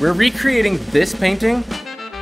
We're recreating this painting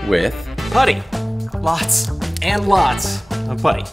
with putty. Lots and lots of putty.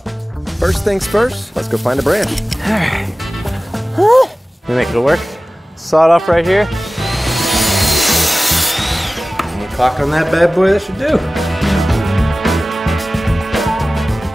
First things first, let's go find a branch. We make it work. Saw it off right here. Any clock on that bad boy, that should do.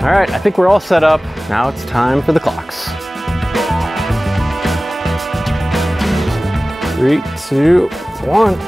All right, I think we're all set up. Now it's time for the clocks. Three, two, one.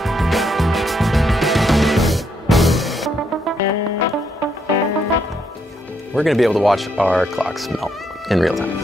We're gonna be able to watch our clocks melt in real time.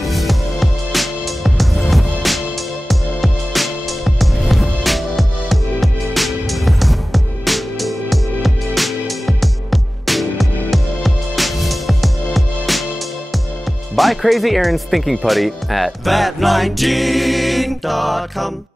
Buy Crazy Aaron's Thinking Putty at Vat19.com.